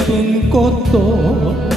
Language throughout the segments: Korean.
예쁜 꽃도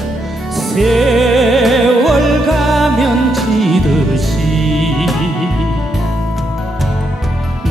세월 가면 지듯이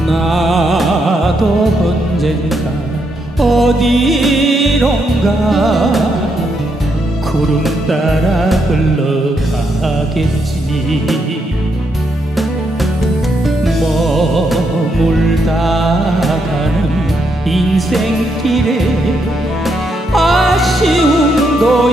나도 언젠가 어디론가 구름 따라 흘러가겠지. 머물다 가는 인생길에 아쉬움도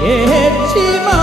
있겠지만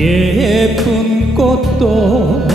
예쁜 꽃도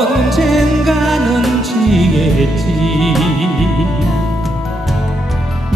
언젠가는 지겠지.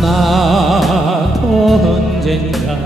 나도 언젠가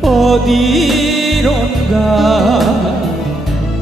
어디론가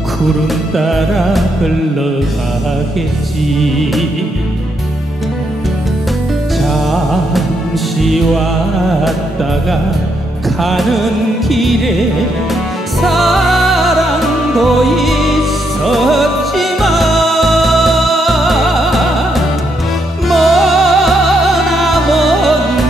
구름 따라 흘러가겠지. 잠시 왔다가 가는 길에 사랑도 있었지만 머나먼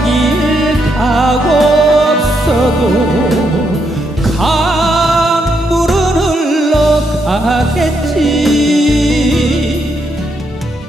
길 가고 없어도 강물은 흘러가겠지.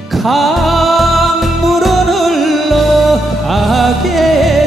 강물은 흘러가겠지